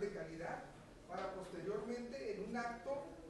de calidad para posteriormente en un acto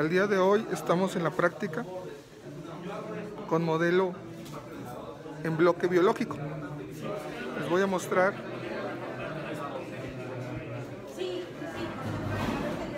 El día de hoy estamos en la práctica con modelo en bloque biológico. Les voy a mostrar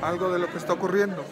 algo de lo que está ocurriendo.